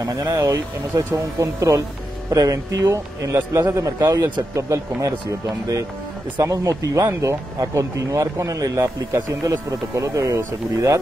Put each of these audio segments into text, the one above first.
hemos hecho un control preventivo en las plazas de mercado y el sector del comercio, donde estamos motivando a continuar con la aplicación de los protocolos de bioseguridad.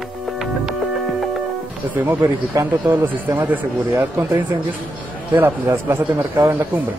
Estuvimos verificando todos los sistemas de seguridad contra incendios de las plazas de mercado en la cumbre.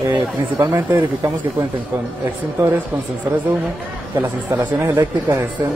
Eh, principalmente verificamos que cuenten con extintores, con sensores de humo, que las instalaciones eléctricas estén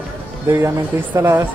debidamente instaladas.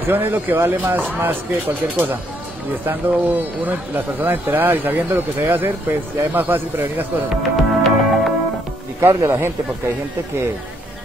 La prevención es lo que vale más, más que cualquier cosa. Y estando uno, las personas enteradas y sabiendo lo que se debe hacer, pues ya es más fácil prevenir las cosas. Indicarle a la gente, porque hay gente que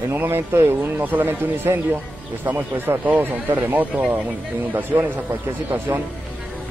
en un momento de un, no solamente un incendio, estamos expuestos a todos, a un terremoto, a inundaciones, a cualquier situación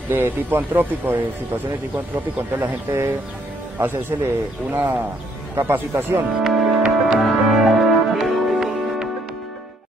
de tipo antrópico, de situaciones de tipo antrópico, entonces la gente debe hacérsele una capacitación.